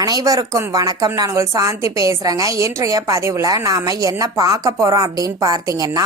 அனைவருக்கும் வணக்கம். நான் உங்கள் சாந்தி பேசுகிறேங்க இன்றைய பதிவில் நாம் என்ன பார்க்க போகிறோம் அப்படின்னு பார்த்தீங்கன்னா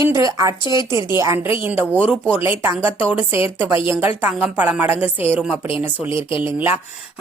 இன்று அட்சய திருதி அன்று இந்த ஒரு பொருளை தங்கத்தோடு சேர்த்து வையுங்கள். தங்கம் பல மடங்கு சேரும் அப்படின்னு சொல்லியிருக்கேன் இல்லைங்களா?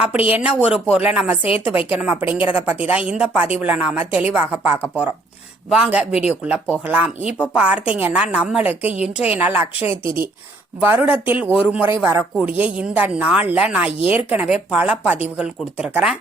அப்படி என்ன ஒரு பொருளை நம்ம சேர்த்து வைக்கணும் அப்படிங்கிறத பற்றி தான் இந்த பதிவில் நாம் தெளிவாக பார்க்க போகிறோம் வாங்க வீடியோக்குள்ள போகலாம். இப்போ பார்த்தீங்கன்னா நம்மளுக்கு இன்றைய நாள் அக்ஷய திதி. வருடத்தில் ஒரு முறை வரக்கூடிய இந்த நாளில் நான் ஏற்கனவே பல பதிவுகள் கொடுத்துருக்கிறேன்.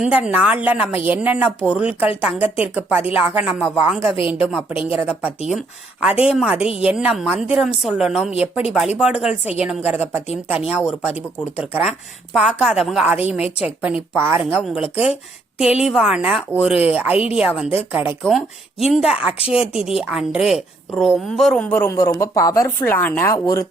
இந்த நாளில் நம்ம என்னென்ன பொருட்கள் தங்கத்திற்கு பதிலாக நம்ம வாங்க வேண்டும் அப்படிங்கிறத பற்றியும் அதே மாதிரி என்ன மந்திரம் சொல்லணும் எப்படி வழிபாடுகள் செய்யணுங்கிறத பற்றியும் தனியாக ஒரு பதிவு கொடுத்துருக்கிறேன். பார்க்காதவங்க அதையுமே செக் பண்ணி பாருங்கள் உங்களுக்கு தெளிவான ஒரு ஐடியா வந்து கிடைக்கும். இந்த அக்ஷய திதி அன்று ரொம்ப ரொம்ப ரொம்ப ரொம்ப பவர்ஃபுல்லான ஒரு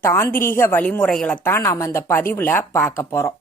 தாந்திரீக வழிமுறைகளை தான் நாம் இந்த பதிவில் பார்க்க போகிறோம்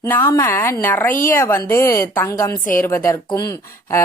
நாம நிறைய வந்து தங்கம் சேர்வதற்கும்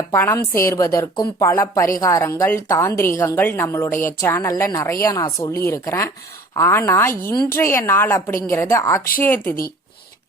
பணம் சேர்வதற்கும் பல பரிகாரங்கள் தாந்திரீகங்கள் நம்மளுடைய சேனல்ல நிறைய நான் சொல்லி இருக்கிறேன் ஆனா இன்றைய நாள் அப்படிங்கிறது அக்ஷய திதி.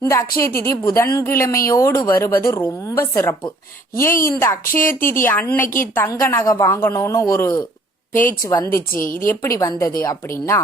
இந்த அக்ஷய திதி புதன்கிழமையோடு வருவது ரொம்ப சிறப்பு. ஏன் இந்த அக்ஷய திதி அன்னைக்கு தங்க நகை வாங்கணும்னு ஒரு பேச்சு வந்துச்சு? இது எப்படி வந்தது அப்படின்னா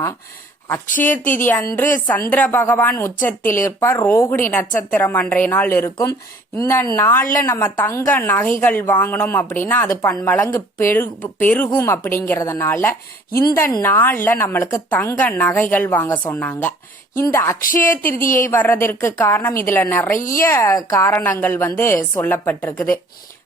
அக்ஷய திதி அன்று சந்திர பகவான் உச்சத்தில் இருப்பார். ரோகிணி நட்சத்திரம் அன்றைய நாள் இருக்கும். இந்த நாளில் நம்ம தங்க நகைகள் வாங்கணும் அப்படின்னா அது பன்மடங்கு பெரு பெருகும் அப்படிங்கிறதுனால இந்த நாளில் நம்மளுக்கு தங்க நகைகள் வாங்க சொன்னாங்க. இந்த அக்ஷய திருதியை வர்றதற்கு காரணம் இதுல நிறைய காரணங்கள் வந்து சொல்லப்பட்டிருக்குது.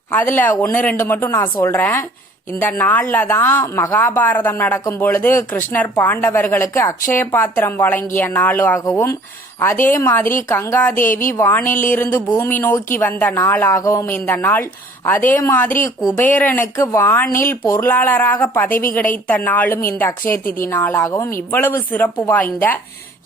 அதுல ஒன்று ரெண்டு மட்டும் நான் சொல்றேன். இந்த நாளில் தான் மகாபாரதம் நடக்கும் பொழுது கிருஷ்ணர் பாண்டவர்களுக்கு அக்ஷய பாத்திரம் வழங்கிய நாளாகவும் அதே மாதிரி கங்காதேவி வானிலிருந்து பூமி நோக்கி வந்த நாளாகவும் இந்த நாள் அதே மாதிரி குபேரனுக்கு வானில் பொருளாளராக பதவி கிடைத்த நாளும் இந்த அக்ஷய திதி நாளாகவும் இவ்வளவு சிறப்பு வாய்ந்த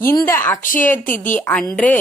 இந்த அக்ஷய திதி அன்று.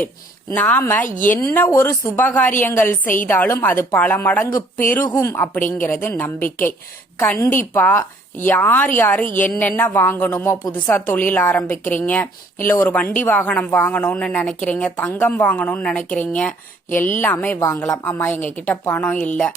நாம என்ன ஒரு சுபகாரியங்கள் செய்தாலும் அது பல மடங்கு பெருகும் அப்படிங்கிறது நம்பிக்கை. கண்டிப்பா யார் யாரு என்னென்ன வாங்கணுமோ புதுசா தொழில் ஆரம்பிக்கிறீங்க இல்ல ஒரு வண்டி வாகனம் வாங்கணும்னு நினைக்கிறீங்க தங்கம் வாங்கணும்னு நினைக்கிறீங்க எல்லாமே வாங்கலாம். அம்மா எங்க கிட்ட பணம் இல்லை.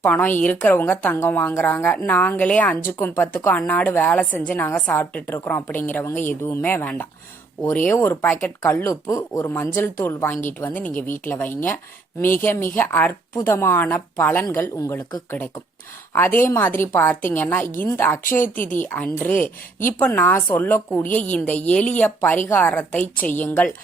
பணம் இருக்கிறவங்க தங்கம் வாங்குறாங்க. நாங்களே அஞ்சுக்கும் பத்துக்கும் அன்னாடு வேலை செஞ்சு நாங்கள் சாப்பிட்டுட்டு இருக்கிறோம் அப்படிங்கிறவங்க எதுவுமே வேண்டாம். ஒரே ஒரு பாக்கெட் கல்லுப்பு ஒரு மஞ்சள் தூள் வாங்கிட்டு வந்து நீங்க வீட்டில் வைங்க. மிக மிக அற்புதமான பலன்கள் உங்களுக்கு கிடைக்கும். அதே மாதிரி பார்த்தீங்கன்னா இந்த அக்ஷய திதி அன்று இப்ப நான் சொல்லக்கூடிய இந்த எளிய பரிகாரத்தை செய்யுங்கள்.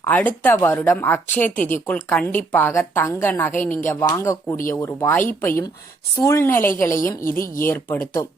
அடுத்த வருடம் அக்ஷய திதிக்குள் கண்டிப்பாக தங்க நகை நீங்க வாங்கக்கூடிய ஒரு வாய்ப்பையும் சூழ்நிலைகளையும் இது ஏற்படுத்தும்.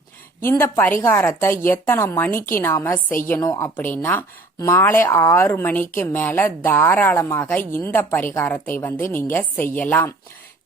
இந்த பரிகாரத்தை எத்தனை மணிக்கு நாம செய்யணும் அப்படின்னா மாலை ஆறு மணிக்கு மேல தாராளமாக இந்த பரிகாரத்தை வந்து நீங்க செய்யலாம்.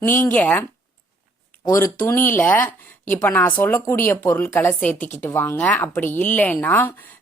நீங்க ஒரு துணியில இப்ப நான் சொல்லக்கூடிய பொருட்களை சேர்த்திக்கிட்டு வாங்க. அப்படி இல்லைன்னா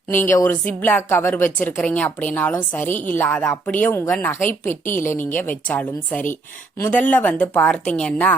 நீங்க ஒரு சிப்லா கவர் வச்சிருக்கிறீங்க அப்படின்னாலும் சரி இல்ல அதை அப்படியே உங்க நகை பெட்டியில நீங்க வச்சாலும் சரி. முதல்ல வந்து பார்த்தீங்கன்னா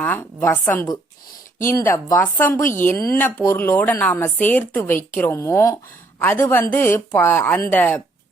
வசம்பு. இந்த வசம்பு என்ன பொருளோட நாம சேர்த்து வைக்கிறோமோ அது வந்து ப- அந்த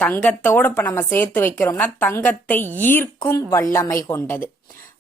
தங்கத்தோட இப்ப நம்ம சேர்த்து வைக்கிறோம்னா தங்கத்தை ஈர்க்கும் வல்லமை கொண்டது.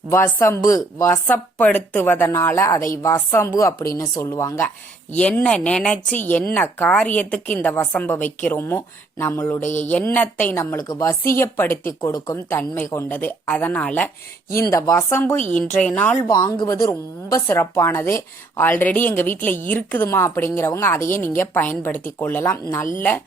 வசம்பு வசப்படுத்துவதனால அதை வசம்பு அப்படின்னு சொல்லுவாங்க. என்ன நினைச்சு என்ன காரியத்துக்கு இந்த வசம்பை வைக்கிறோமோ நம்மளுடைய எண்ணத்தை நம்மளுக்கு வசியப்படுத்தி கொடுக்கும் தன்மை கொண்டது. அதனால இந்த வசம்பு இன்றைய நாள் வாங்குவது ரொம்ப சிறப்பானது. ஆல்ரெடி எங்க வீட்டில் இருக்குதுமா அப்படிங்கிறவங்க அதையே நீங்க பயன்படுத்தி கொள்ளலாம். நல்ல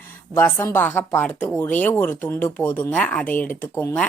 வசம்பாக பார்த்து ஒரே ஒரு துண்டு போதுங்க அதை எடுத்துக்கோங்க.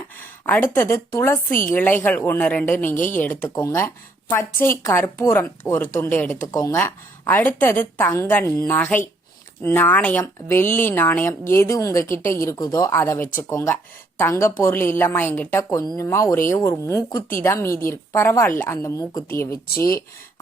அடுத்தது துளசி இலைகள் ஒன்று ரெண்டு நீங்க எடுத்துக்கோங்க. பச்சை கற்பூரம் ஒரு துண்டு எடுத்துக்கோங்க. அடுத்தது தங்க நகை. நாணயம் வெள்ளி நாணயம் எது உங்ககிட்ட இருக்குதோ அதை வச்சுக்கோங்க. தங்க பொருள் இல்லைம்மா என்கிட்ட கொஞ்சமாக ஒரே ஒரு மூக்குத்தி தான் மீதி இருக்கு. பரவாயில்ல. அந்த மூக்குத்தியை வச்சு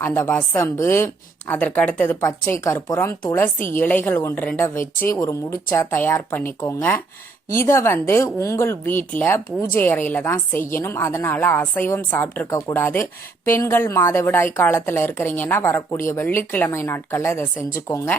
அந்த வசம்பு அதற்கு அடுத்தது பச்சை கற்பூரம் துளசி இலைகள் ஒன்று ரெண்டை வச்சு ஒரு முடிச்சா தயார் பண்ணிக்கோங்க. இதை வந்து உங்கள் வீட்டில் பூஜை அறையில் தான் செய்யணும். அதனால் அசைவம் சாப்பிட்ருக்க கூடாது. பெண்கள் மாதவிடாய் காலத்தில் இருக்கிறீங்கன்னா வரக்கூடிய வெள்ளிக்கிழமை நாட்களில் இதை செஞ்சுக்கோங்க.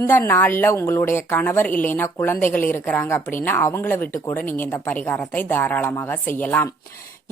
இந்த நாளில் உங்களுடைய கணவர் இல்லைன்னா குழந்தைகள் இருக்கிறாங்க அப்படின்னா அவங்கள விட்டு கூட நீங்கள் இந்த பரிகாரம் பரிகாரத்தை தாராளமாக செய்யலாம்.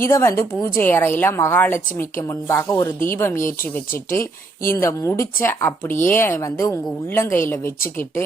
இதை வந்து பூஜை அறையில மகாலட்சுமிக்கு முன்பாக ஒரு தீபம் ஏற்றி வச்சுட்டு இந்த முடிச்ச அப்படியே வந்து உங்க உள்ளங்கையில வச்சுக்கிட்டு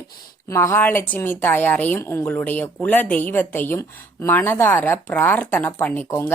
மகாலட்சுமி தாயாரையும் உங்களுடைய குல தெய்வத்தையும் மனதார பிரார்த்தனை பண்ணிக்கோங்க.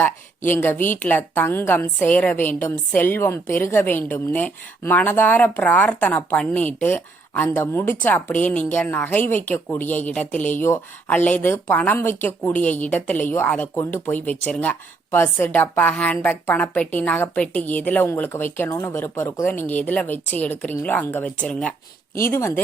எங்க வீட்டில் தங்கம் சேர வேண்டும் செல்வம் பெருக வேண்டும்னு மனதார பிரார்த்தனை பண்ணிட்டு அந்த முடிச்ச அப்படியே நீங்க நகை வைக்கக்கூடிய இடத்திலேயோ அல்லது பணம் வைக்கக்கூடிய இடத்திலேயோ அதை கொண்டு போய் வச்சிருங்க. பர்ஸு டப்பா ஹேண்ட்பேக் பணப்பெட்டி நகைப்பெட்டி எதுல உங்களுக்கு வைக்கணும்னு விருப்பம் இருக்குதோ நீங்க எதுல வச்சு எடுக்கிறீங்களோ அங்க வச்சிருங்க. இது வந்து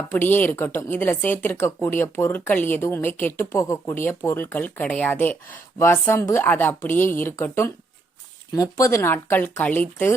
அப்படியே இருக்கட்டும். இதுல சேர்த்திருக்கக்கூடிய பொருட்கள் எதுவுமே கெட்டு போகக்கூடிய பொருட்கள் கிடையாது. வசம்பு அது அப்படியே இருக்கட்டும். முப்பது நாட்கள் கழித்து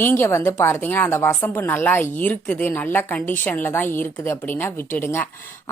நீங்கள் வந்து பார்த்தீங்கன்னா அந்த வசம்பு நல்லா இருக்குது நல்ல கண்டிஷனில் தான் இருக்குது அப்படின்னா விட்டுடுங்க.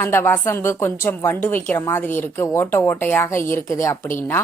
அந்த வசம்பு கொஞ்சம் வண்டு வைக்கிற மாதிரி இருக்குது ஓட்ட ஓட்டையாக இருக்குது அப்படின்னா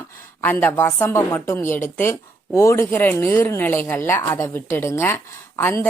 அந்த வசம்பை மட்டும் எடுத்து ஓடுகிற நீர்நிலைகளில் அதை விட்டுடுங்க. அந்த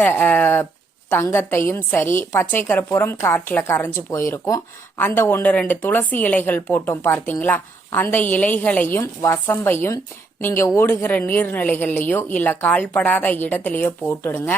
தங்கத்தையும் சரி பச்சை கற்பூரம் காட்டில் கரைஞ்சு போயிருக்கும். அந்த ஒன்று ரெண்டு துளசி இலைகள் போட்டோம் பார்த்தீங்களா? அந்த இலைகளையும் வசம்பையும் நீங்கள் ஓடுகிற நீர்நிலைகள்லையோ இல்லை கால்படாத இடத்துலையோ போட்டுடுங்க.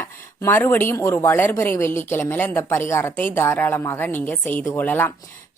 மறுபடியும் ஒரு வளர்பிறை வெள்ளிக்கிழமையில இந்த பரிகாரத்தை தாராளமாக நீங்கள் செய்து கொள்ளலாம்.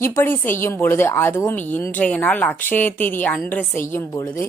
இப்படி செய்யும் பொழுது அதுவும் இன்றைய நாள் அக்ஷய தீதி அன்று செய்யும் பொழுது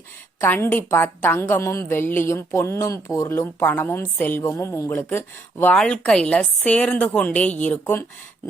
கண்டிப்பா தங்கமும் வெள்ளியும் பொன்னும் பொருளும் பணமும் செல்வமும் உங்களுக்கு வாழ்க்கையில சேர்ந்து கொண்டே இருக்கும்.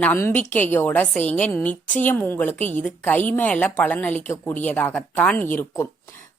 நம்பிக்கையோட செய்யுங்க. நிச்சயம் உங்களுக்கு இது கை மேல பலனளிக்கக்கூடியதாகத்தான் இருக்கும்.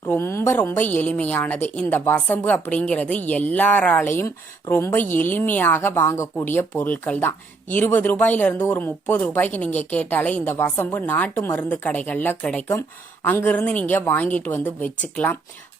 ரொம்ப ரொம்ப எளிமையானது. இந்த வசம்பு அப்படிங்கிறது எல்லாராலையும் ரொம்ப எளிமையாக வாங்கக்கூடிய பொருட்கள் தான். இருபது ரூபாயிலிருந்து ஒரு முப்பது ரூபாய்க்கு நீங்கள் கேட்டாலே இந்த வசம்பு நாட்டு மருந்து கடைகளில் கிடைக்கும். அங்கிருந்து நீங்கள் வாங்கிட்டு வந்து வச்சுக்கலாம்.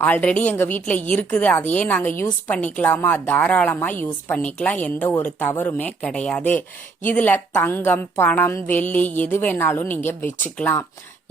ஆல்ரெடி எங்கள் வீட்டில் இருக்குது. அதையே நாங்கள் யூஸ் பண்ணிக்கலாமா? தாராளமாக யூஸ் பண்ணிக்கலாம். எந்த ஒரு தவறுமே கிடையாது. இதில் தங்கம் பணம் வெள்ளி எது வேணாலும் நீங்கள் வச்சுக்கலாம்.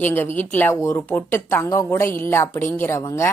எங்க வீட்டில் ஒரு பொட்டு தங்கம் கூட இல்லை அப்படிங்கிறவங்க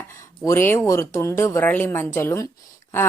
ஒரே ஒரு துண்டு விரலி மஞ்சளும்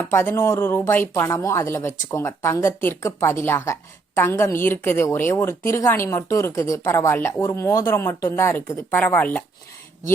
பதினோரு ரூபாய் பணமும் அதில் வச்சுக்கோங்க. தங்கத்திற்கு பதிலாக. தங்கம் இருக்குது. ஒரே ஒரு திருகாணி மட்டும் இருக்குது. பரவாயில்ல. ஒரு மோதிரம் மட்டும்தான் இருக்குது. பரவாயில்ல.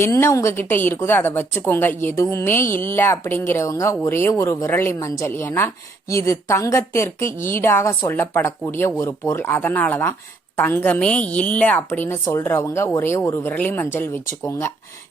என்ன உங்ககிட்ட இருக்குதோ அதை வச்சுக்கோங்க. எதுவுமே இல்லை அப்படிங்கிறவங்க ஒரே ஒரு விரலி மஞ்சள். ஏன்னா இது தங்கத்திற்கு ஈடாக சொல்லப்படக்கூடிய ஒரு பொருள். அதனாலதான் தங்கமே இல்லை அப்படின்னு சொல்றவங்க ஒரே ஒரு விரலி மஞ்சள் வச்சுக்கோங்க.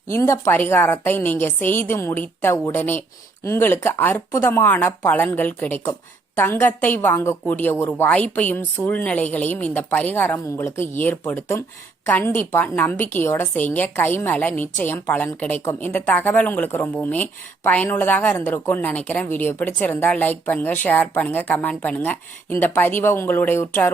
இந்த பரிகாரத்தை நீங்க செய்து முடித்த உடனே உங்களுக்கு அற்புதமான பலன்கள் கிடைக்கும். தங்கத்தை வாங்கக்கூடிய ஒரு வாய்ப்பையும் சூழ்நிலைகளையும் இந்த பரிகாரம் உங்களுக்கு ஏற்படுத்தும். கண்டிப்பா நம்பிக்கையோட செய்யுங்க. கை மேல நிச்சயம் பலன் கிடைக்கும். இந்த தகவல் உங்களுக்கு ரொம்பவுமே பயனுள்ளதாக இருந்திருக்கும்னு நினைக்கிறேன். வீடியோ பிடிச்சிருந்தா லைக் பண்ணுங்க ஷேர் பண்ணுங்க கமெண்ட் பண்ணுங்க. இந்த பதிவை உங்களுடைய உற்றார்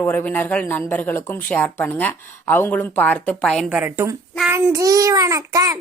உறவினர்கள் நண்பர்களுக்கும் ஷேர் பண்ணுங்க. அவங்களும் பார்த்து பயன்பெறட்டும். நன்றி வணக்கம்.